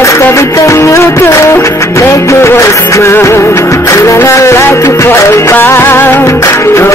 Just everything you do Make me wanna smile. And I not like you for a while No,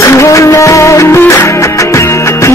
you won't let me.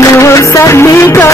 You won't set me go.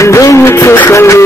And then you keep on me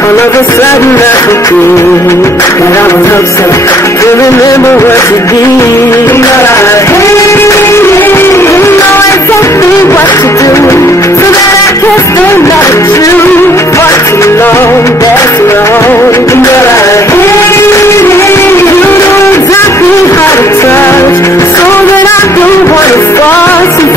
All of a sudden I forget That I was upset. Can't remember what you did But I hate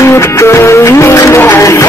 you believe that?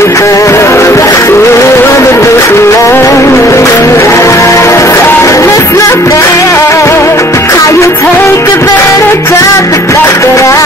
because you were the best love. It's not fair how you take advantage of the fact that I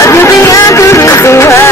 love you beyond the reason why.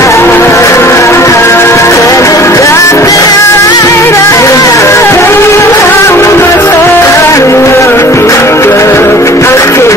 Can? I can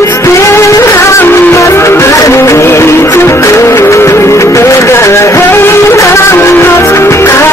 I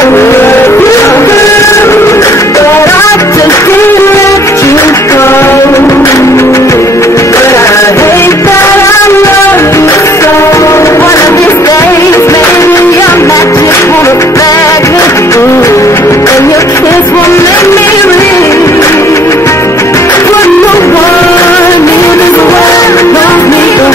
Yahweh.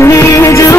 need you